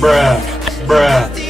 Bruh. Bruh.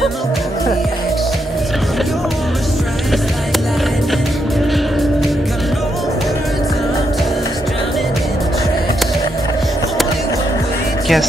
Guess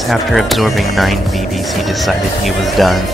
after absorbing 9 BBs he decided he was done.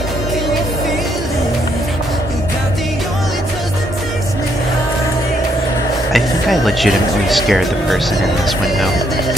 I think I legitimately scared the person in this window.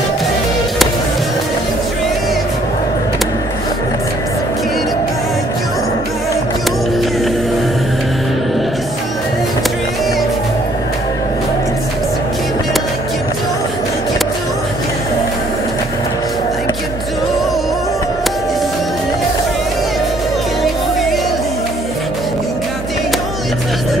Yeah.